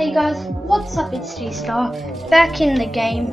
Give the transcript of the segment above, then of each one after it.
Hey guys, what's up? It's T-Star, back in the game.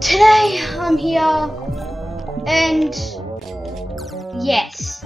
Today, I'm here, and yes,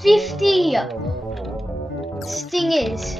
50 stingers.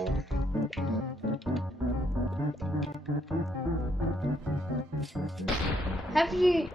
Have you...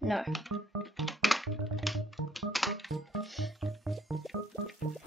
No.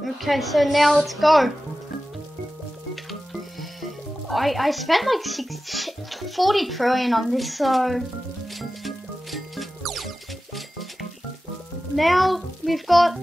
Okay, so now let's go. I I spent like six, 40 trillion on this, so now we've got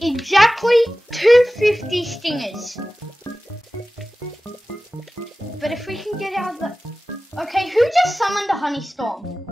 exactly 250 stingers. But if we can get out of the okay, who just summoned a honey storm?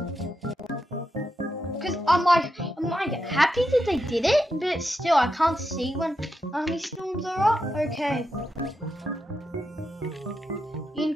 Because I'm like, I'm like happy that they did it, but still I can't see when honey storms are up. Okay.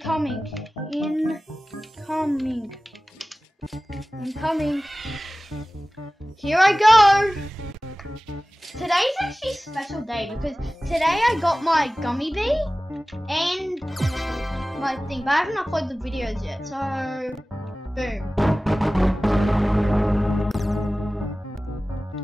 Incoming. Incoming. Incoming. Here I go. Today's actually a special day because today I got my gummy bee and my thing, but I haven't uploaded the videos yet, so boom.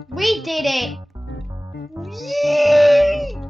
We did it! Yay!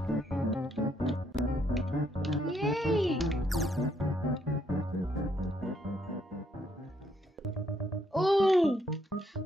Ooh!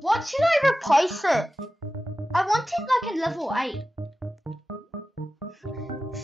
What should I replace it? I want it like a level 8.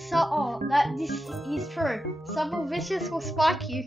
So, oh, that this is true. Subtle Vicious will spike you.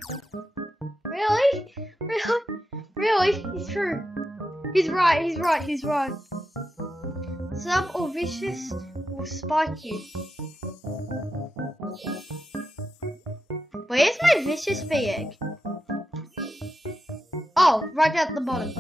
Really? Really? Really? He's true. He's right, he's right, he's right. Sub or Vicious will spike you. Where's my Vicious bee egg? Oh, right at the bottom.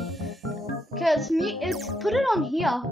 Cause me, it's put it on here.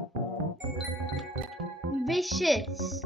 Vicious.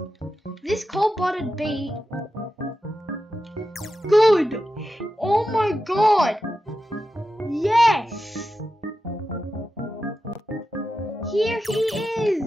This cold-blooded bee. Good. Oh my god. Yes. Here he is.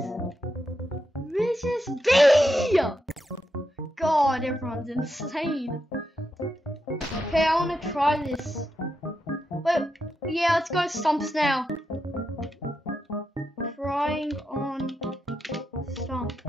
Vicious bee. God, everyone's insane. Okay, I want to try this. Wait, yeah, let's go stumps now. Trying on stump.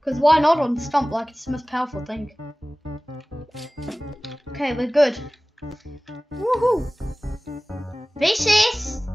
Because why not on stump like it's the most powerful thing? Okay, we're good. Woohoo! Vicious!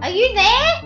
Are you there?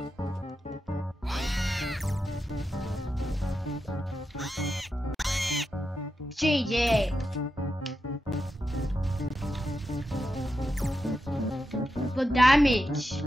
For damage.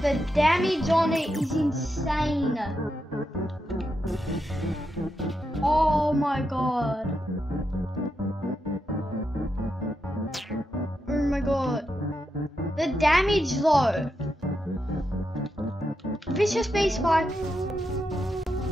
The damage on it is insane. Oh my god. Oh my god. The damage though. Vicious Spike.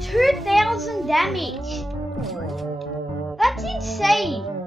2000 damage. That's insane.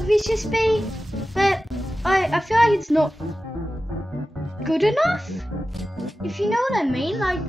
Vicious Bee, but I, I feel like it's not good enough. If you know what I mean, like,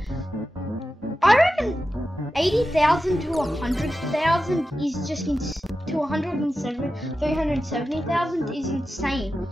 I reckon 80,000 to 100,000 is just to 170, 370,000 is insane.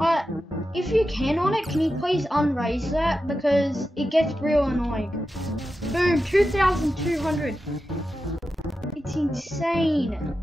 Uh, if you can Onett, can you please unraise that? Because it gets real annoying. Boom, 2,200. It's insane.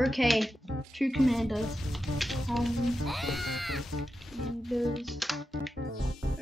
Okay, two um, commandos.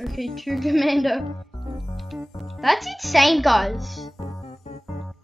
Okay, two commando. That's insane, guys.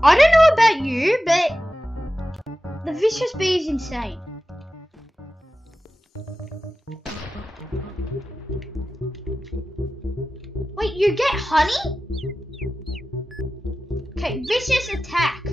I don't know about you, but the vicious bee is insane. Wait, you get honey? Okay, vicious attack.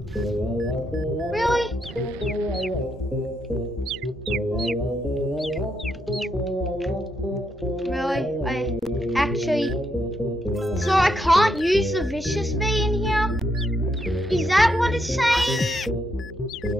Really? Really? I actually... So I can't use the vicious bee in here? Is that what it's saying?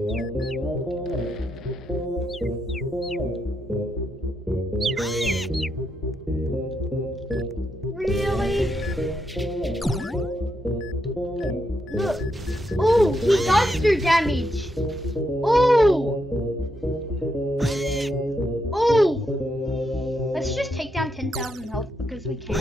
10,000 health because we can.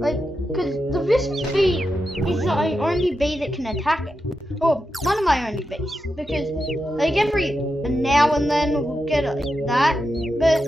Like, because the vicious bee is the only bee that can attack it. Or one of my only bees. Because, like, every now and then we'll get that. But,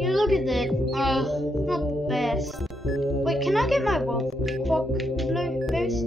you look at that. Uh, not the best. Wait, can I get my wealth clock blue boost?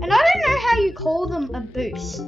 And I don't know how you call them a boost.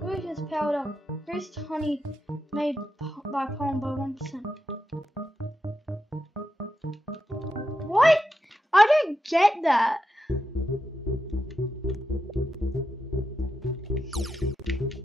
Where is powered up? Boost honey made by pollen by 1%. What? I don't get that.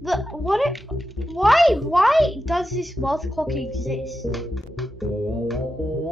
The what it why why does this wealth clock exist?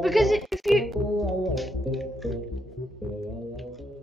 Because if you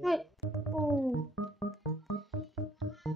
wait oh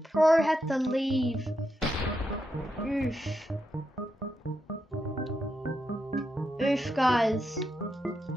Pro had to leave. Oof. Oof guys.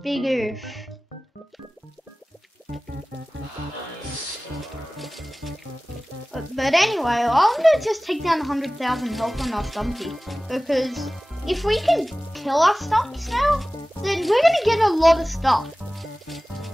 Big oof. But anyway, I'm gonna just take down 100,000 health on our Stumpy. Because if we can kill our Stumps now, then we're gonna get a lot of stuff.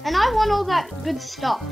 And I want all that good stuff.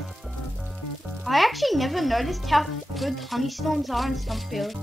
I actually never noticed how good honey storms are in Stumpfield.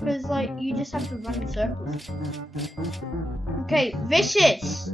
Because, like, you just have to run in circles. Okay, Vicious!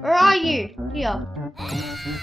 Where are you? Here.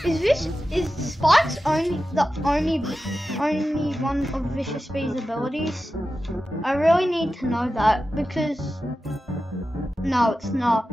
Is this is Spike's only the only only one of Vicious Bee's abilities? I really need to know that because no, it's not.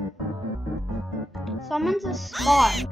Summons a Spike.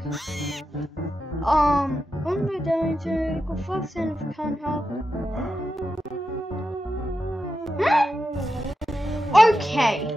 Um, on the danger equal five percent of current health. okay.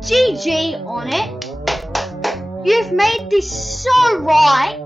GG Onett. You've made this so right.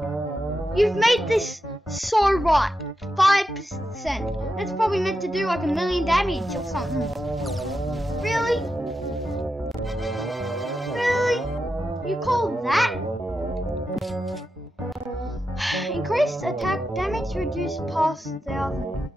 You've made this so right. 5%. That's probably meant to do like a million damage or something. Really? Call that? Increased attack damage reduced past 1000.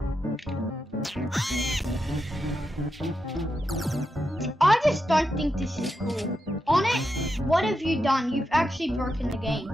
I just don't think this is cool. Onett, what have you done? You've actually broken the game.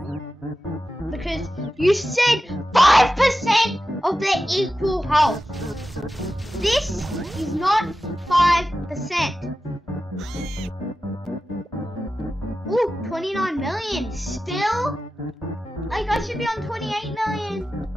Because you said 5% of their equal health. This is not 5%. Ooh, 29 million. Still? Like, I should be on 28 million.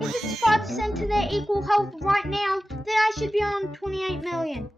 If it's 5% to their equal health right now, then I should be on 28 million.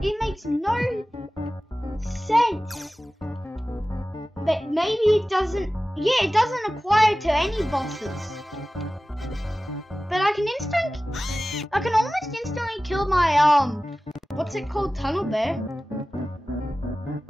It makes no sense. But maybe it doesn't, yeah, it doesn't acquire to any bosses. But I can instant, I can almost instantly kill my, um, what's it called, tunnel bear.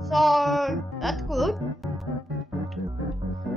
So, that's good.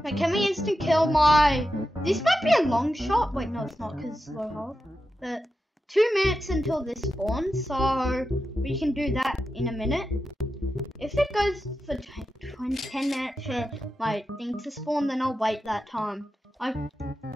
Wait, can we instant kill my... This might be a long shot. Wait, no, it's not because it's low health. But two minutes until this spawns, so we can do that in a minute. If it goes for 20, 10 minutes for my thing to spawn, then I'll wait that time. I,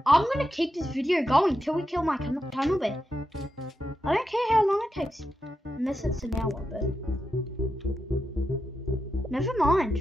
I'm gonna keep this video going till we kill my tunnel bear. I don't care how long it takes, unless it's an hour, but never mind.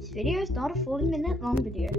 This video is not a 40 minute long video.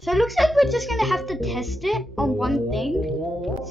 So it looks like we're just gonna have to test it on one thing.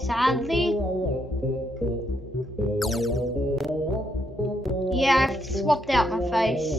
Sadly. Yeah, I've swapped out my face.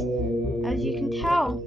As you can tell.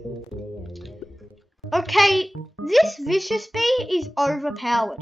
Okay, this Vicious Bee is overpowered.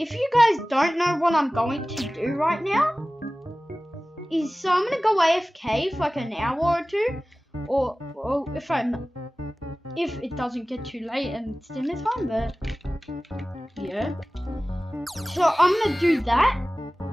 if you guys don't know what I'm going to do right now, is so I'm gonna go AFK for like an hour or two, or, or if I'm if it doesn't get too late and it's dinner time, but yeah. So I'm gonna do that,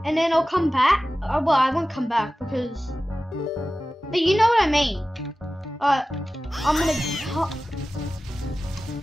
and then I'll come back. Uh, well, I won't come back because, but you know what I mean. Uh, I'm gonna.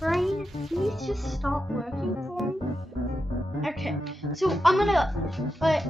Brain, you just stop working for me? Okay, so I'm gonna uh,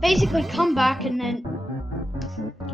basically come back and then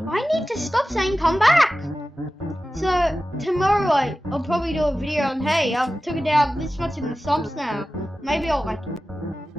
I need to stop saying come back. So tomorrow I, I'll probably do a video on hey I've took it down this much in the subs now. Maybe I'll like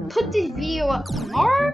put this video up tomorrow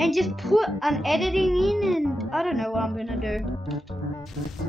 and just put an editing in and I don't know what I'm gonna do.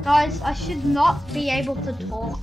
Guys, I should not be able to talk.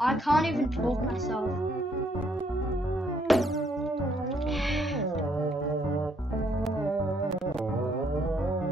I can't even talk myself.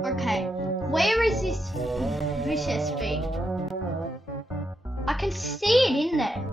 okay, where is this vicious bee? I can see it in there.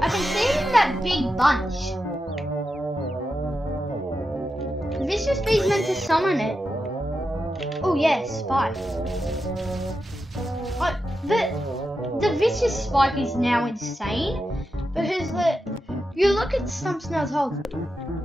I can see it in that big bunch. Vicious bee's meant to summon it. Oh yes, spike. Uh, the the vicious spike is now insane because the you look at Stump Snail's hold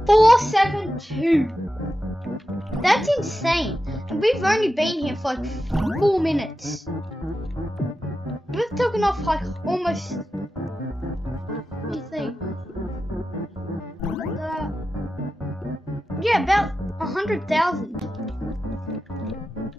472. That's insane. And we've only been here for like four minutes. We've taken off like almost what do you think? Uh, yeah, about a hundred thousand.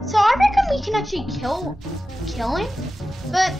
So I reckon we can actually kill kill him. But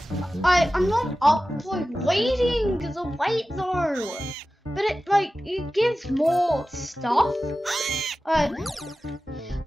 I I'm not up like waiting the wait though. But it like it gives more stuff. Uh,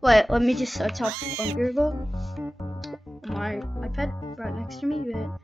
wait, let me just search up on Google. My iPad right next to me. But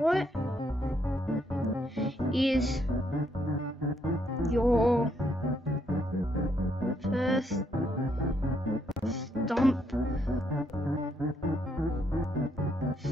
what is your stump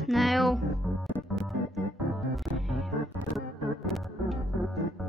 snail.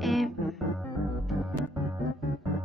Um,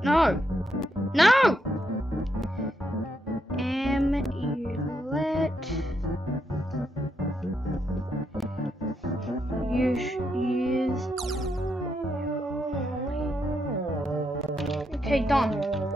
no. No! Amulet. You use okay done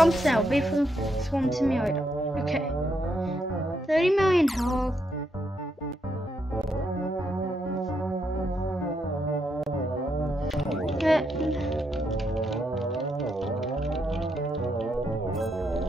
Stump snail, be from Swarm Simulator. Okay. 30 million health. Uh,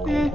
mm.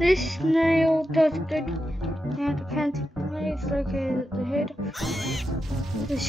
This snail does good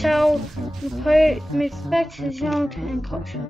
Poet respects his young and culture.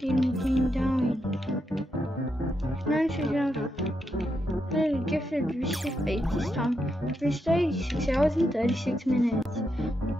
Dong. None should young. The gifted bait this time. Reached 36 hours and 36 minutes.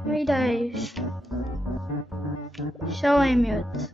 Three days. Shell amulets.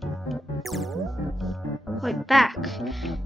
Like back.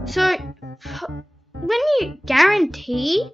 So when you guarantee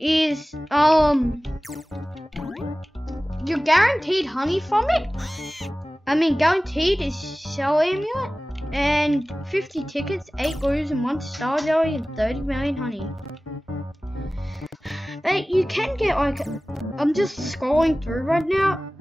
is um you're guaranteed honey from it. I mean guaranteed is shell amulet and 50 tickets, 8 glues and 1 star jelly and 30 million honey. But you can get like I'm just scrolling through right now.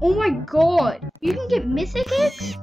Oh my god, you can get mythic eggs?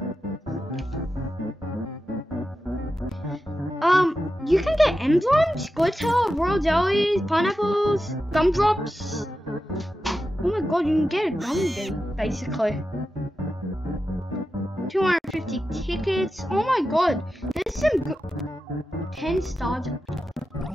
Um, you can get emblems, glitter, royal jellies, pineapples, gumdrops. God, you can get a gummy basically. 250 tickets. Oh my god, there's some good 10 stars.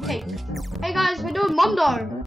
Okay, hey guys, we're doing Mondo.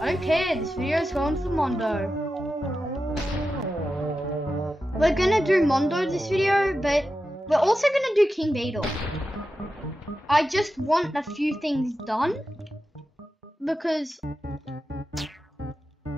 I don't care, this video is going for Mondo. We're gonna do Mondo this video, but we're also gonna do King Beetle. I just want a few things done because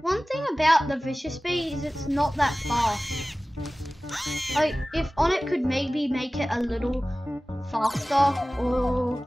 one thing about the Vicious Bee is it's not that fast. like if Onett could maybe make it a little faster or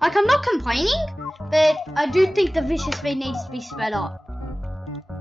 like I'm not complaining, but I do think the vicious Bee needs to be sped up.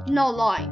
Not lying.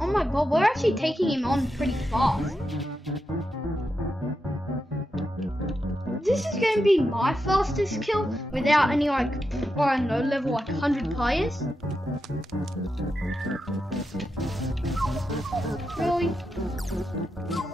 Oh my god, we're actually taking him on pretty fast. This is going to be my fastest kill without any like, or I know, level like 100 players. Really?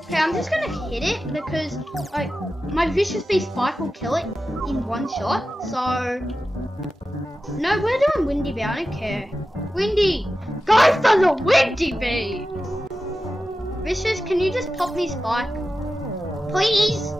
Okay, I'm just gonna hit it because like my vicious beast spike will kill it in one shot. So no, we're doing windy bee. I don't care. Windy, go for the windy bee. Vicious, can you just pop me spike, please?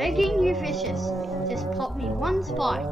Begging you, Vicious, just pop me one spike.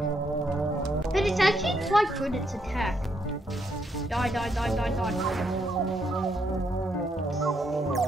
But it's actually quite good its attack. Die, die, die, die, die.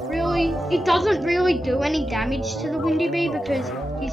Really? It doesn't really do any damage to the Windy Bee because he's...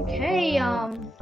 Okay, um...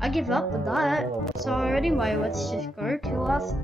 I give up with that. So anyway, let's just go kill us.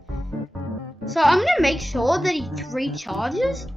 So I'm gonna make sure that he recharges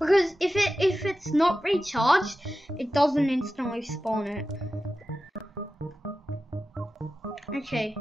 because if it if it's not recharged, it doesn't instantly spawn it. Okay.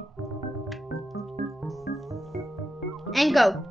And go.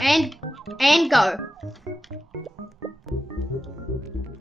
And and go.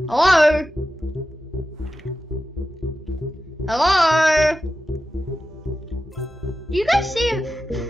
Hello? Hello? Do you guys see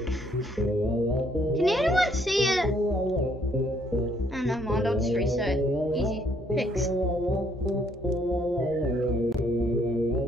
It,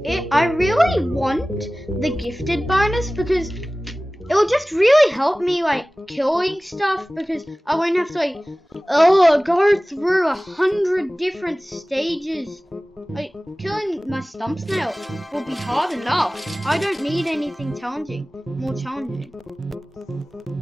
eh, I really want the gifted bonus because it will just really help me like killing stuff because I won't have to like oh go through a hundred different stages. Like killing my stump snail will be hard enough. I don't need anything challenging, more challenging.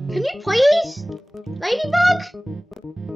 Can you please, Ladybug?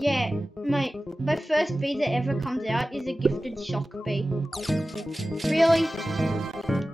Yeah, my my first bee that ever comes out is a gifted shock bee. Really?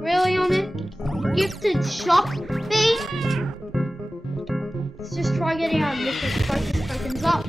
Really Onett? Gifted shock bee? Let's just try getting our liquid focus tokens up.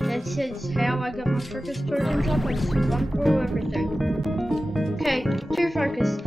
This is how I got my focus tokens up. I just run through everything. Okay, two focus.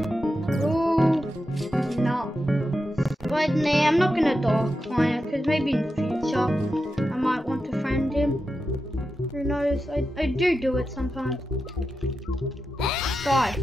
Ooh, no. But nah, I'm not gonna dark client because maybe in future I might want to friend him. Who knows? I, I do do it sometimes. Die.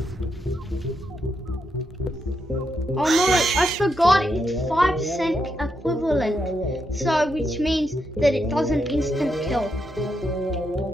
Oh no, I forgot it's 5% equivalent. So, which means that it doesn't instant kill.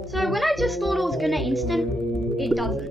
So when I just thought it was gonna instant, it doesn't.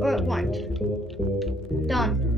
Or it won't. Done.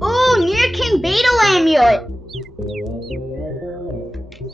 Oh, Near King Beetle Amulet! The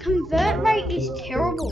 convert rate is terrible.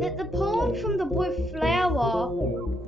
That the pollen from the blue flower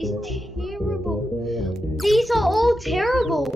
is terrible. These are all terrible.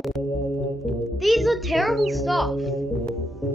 These are terrible stuff.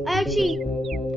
Actually,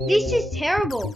this is terrible.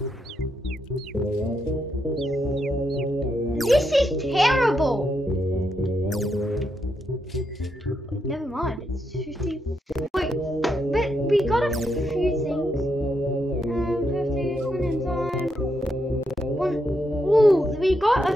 This is terrible. Never mind, it's 50. We got a few things. Um, 50, one enzyme. One. Ooh, we got a.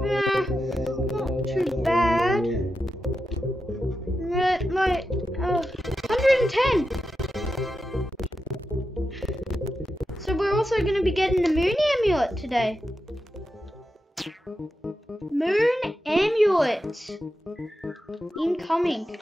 Uh, not too bad. But, like, uh, 110. So we're also going to be getting the moon amulet today. Moon amulet incoming.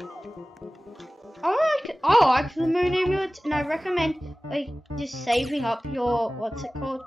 I like oh, I like the moon amulet, and I recommend like just saving up your what's it called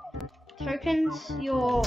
tokens, your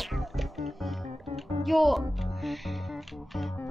your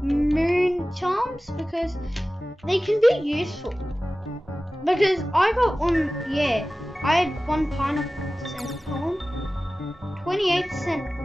moon charms because they can be useful. Because I got one, yeah, I had one pineapple cent pollen, 28 cent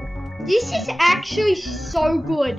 this is actually so good.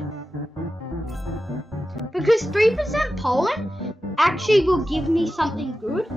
Because 3% pollen actually will give me something good.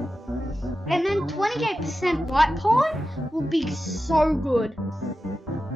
And then 28% white pollen will be so good.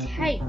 Take.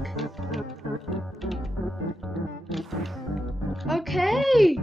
Okay.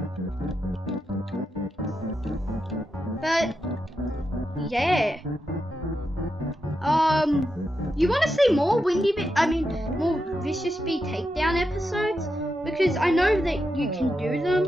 But yeah. Um, you want to see more Windy Bit? I mean, more Vicious Bee takedown episodes because I know that you can do them.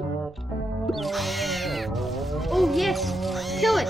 Oh yes, kill it.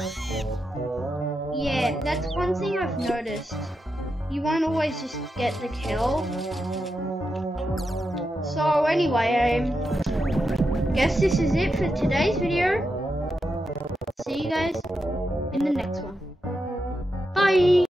Yeah, that's one thing I've noticed. You won't always just get the kill. So anyway, I guess this is it for today's video. See you guys in the next one. Bye!